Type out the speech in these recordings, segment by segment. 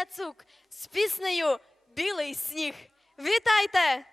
Яцук з піснею Білий сніг. Вітайте!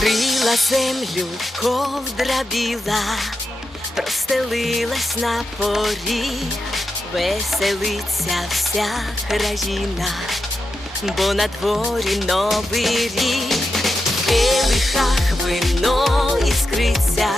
Крила землю ковдра біла, простелилась на поріг, веселиться вся країна, бо на дворі новий рік, в келихах вино іскриться,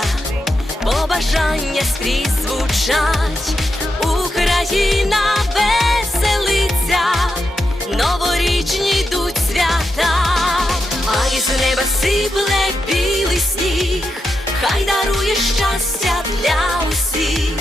побажання скрізь звучать, Україна веселиться, новорічні йдуть свята. Із неба сипле щастя для усіх,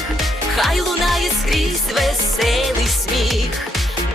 хай лунає скрізь веселий сміх,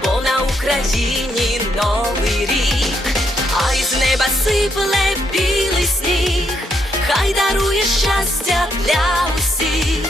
бо на Україні новий рік, а із неба сипле білий сніг, хай дарує щастя для усіх,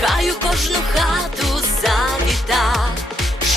хай у кожну хату завіта,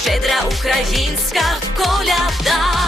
щедра українська коляда.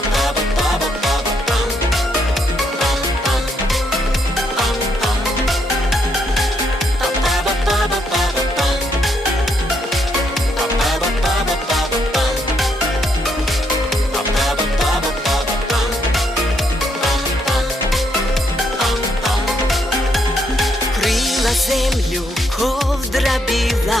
Землю, ковдра біла,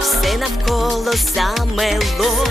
все навколо замело,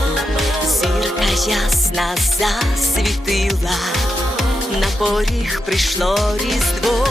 зірка ясна засвітила, на поріг прийшло різдво,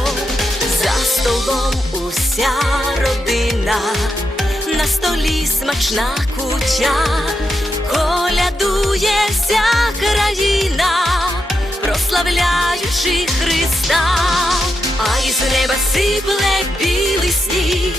за столом уся родина, на столі смачна кутя, колядує вся країна, прославляючи Христа, а із неба сипле білий сніг,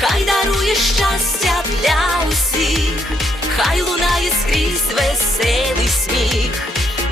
хай дарує щастя для усіх, хай лунає скрізь веселий сміх,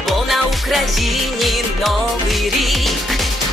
бо на Україні новий рік,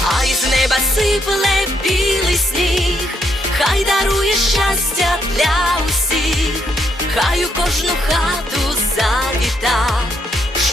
а із неба сипле білий сніг, хай дарує щастя для усіх, хай у кожну хату завіта,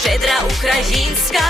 щедра українська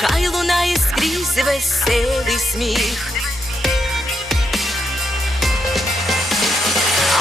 Хай лунає скрізь веселий сміх.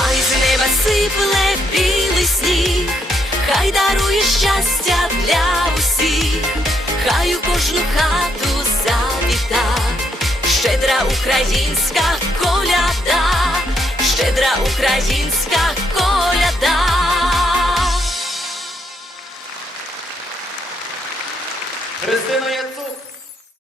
А із неба сипле білий сніг, хай дарує щастя для усіх, хай у кожну хату завіта, щедра українська коляда, щедра українська